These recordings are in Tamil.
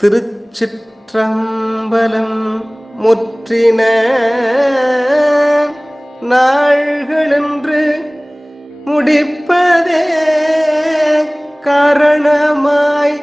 திருச்சிற்றம்பலம் முற்றின நாள்களென்று முடிப்பதே காரணமாய்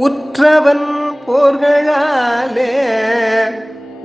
உற்றவன் போர்களாலே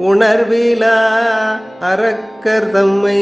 உணர்விலா அறக்கர் தம்மை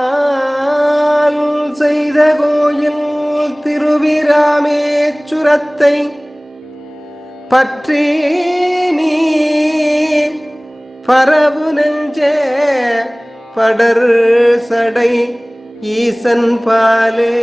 செற்றமால் செய்த திருவிராமேச்சுரத்தை பற்றி நீ பரவு நெஞ்சே படர் சடை ஈசன் பாலே.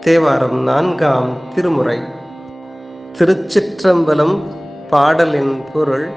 தேவாரம் நான்காம் திருமுறை. திருச்சிற்றம்பலம் பாடலின் பொருள்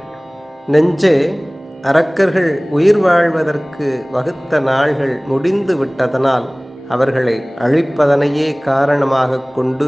நெஞ்சே அரக்கர்கள் உயிர் வாழ்வதற்கு வகுத்த நாள்கள் முடிந்து விட்டதனால் அவர்களை அழிப்பதனையே காரணமாக கொண்டு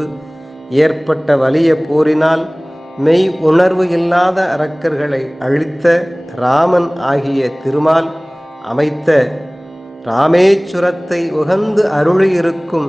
ஏற்பட்ட வலிய போரினால் மெய் உணர்வு இல்லாத அரக்கர்களை அழித்த ராமன் ஆகிய திருமால் அமைத்த ராமேச்சுரத்தை உகந்து அருளியிருக்கும்